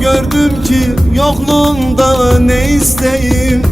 gördüm ki yokluğunda ne isteyim?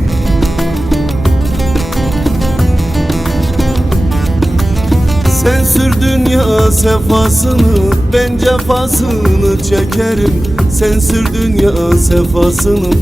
Sen sür dünya sefasını ben cefasını çekerim. Sen sür dünya sefasını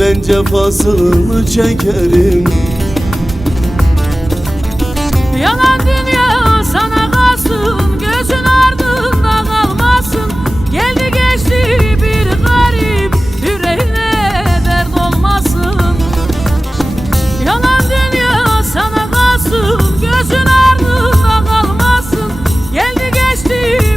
ben cefasını çekerim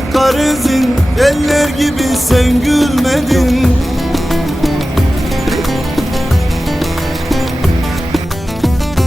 tek garezin Eller gibi sen gülmedin.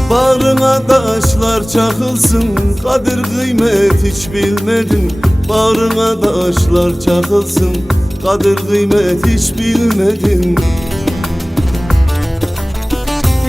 Bağrına taşlar çakılsın Kadir kıymet hiç bilmedin. Bağrına taşlar çakılsın Kadir kıymet hiç bilmedin.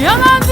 Yalan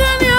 Yalan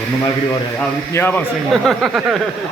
Burnuma giriyor ya. Ya git niye bak sen ya.